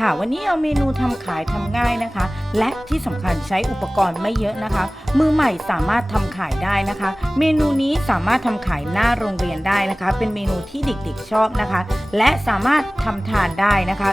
ค่ะ วันนี้เอาเมนูทำขายทำง่ายนะคะ และที่สำคัญใช้อุปกรณ์ไม่เยอะนะคะ มือใหม่สามารถทำขายได้นะคะ เมนูนี้สามารถทำขายหน้าโรงเรียนได้นะคะ เป็นเมนูที่เด็กๆชอบนะคะ และสามารถทำทานได้นะคะ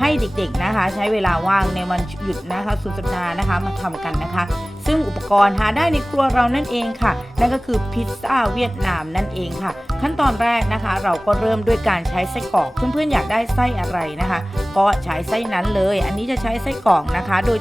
ให้เด็กๆนะคะ ใช้เวลาว่างในวันหยุดนะคะ สุดสัปดาห์นะคะมาทำกันนะคะ ซึ่งอุปกรณ์หาได้ในครัวเรานั่นเองค่ะ นั่นก็คือพิซซ่าเวียดนามนั่นเองค่ะ ขั้นตอนแรกนะคะ เราก็เริ่มด้วยการใช้ไส้กรอกเพื่อนๆอยากได้ไส้อะไรนะคะ ก็ใช้ไส้นั้นเลย อันนี้จะใช้ไส้กรอกนะคะ โดย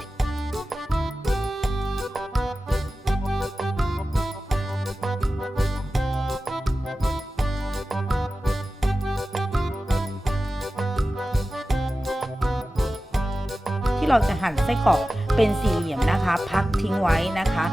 ที่เราจะหั่นไส้กรอก เป็นสี่เหลี่ยมนะคะ พักทิ้งไว้นะคะ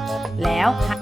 แล้วหั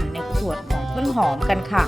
่นในขวนของต้นหอมกันค่ะ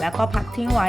แล้วก็พักทิ้งไว้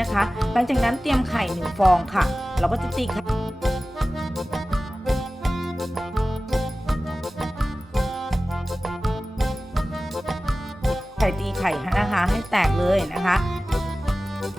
นะคะ หลังจากนั้นเตรียมไข่หนึ่งฟองค่ะ เราก็จะตีไข่ไข่ตีไข่นะคะ ให้แตกเลยนะคะ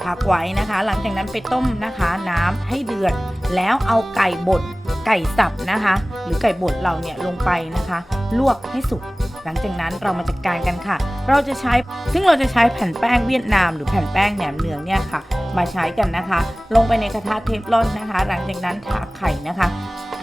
พักไว้นะคะ หลังจากนั้นไปต้มนะคะ น้ำให้เดือด แล้วเอาไก่บดไก่สับนะคะ หรือไก่บดเราเนี่ยลงไปนะคะ ลวกให้สุก หลังจากนั้นเรามาจัดการกันค่ะ เราจะใช้ซึ่งเราจะใช้แผ่นแป้งเวียดนาม หรือแผ่นแป้งแหนมเนืองเนี่ยค่ะ มาใช้กันนะคะ ลงไปในกระทะเทฟลอนนะคะ หลังจากนั้นทาไข่นะคะ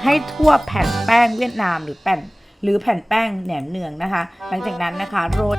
ให้ทั่วแผ่นแป้งเวียดนามหรือแผ่นหรือแผ่นแป้งแหนมเนืองนะคะ หลังจากนั้นนะคะโรย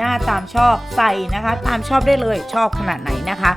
หน้าตามชอบใส่นะคะ ตามชอบได้เลยชอบขนาดไหนนะคะ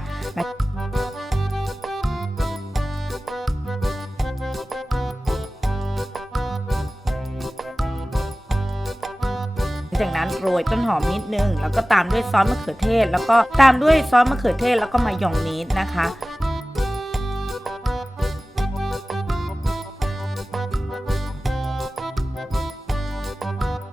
จากนั้นโรยต้นหอมนิดนึง แล้วก็ตามด้วยซอสมะเขือเทศ แล้วก็ตามด้วยซอสมะเขือเทศแล้วก็มายองเนสนะคะ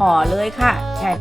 ห่อเลยค่ะแค่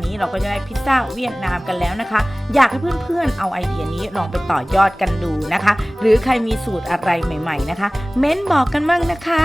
นนี้เราก็จะได้พิซซ่าเวียดนามกันแล้วนะคะ อยากให้เพื่อนๆ เอาไอเดียนี้ลองไปต่อยอดกันดูนะคะ หรือใครมีสูตรอะไรใหม่ ๆ นะคะ เม้นบอกกันบ้างนะคะ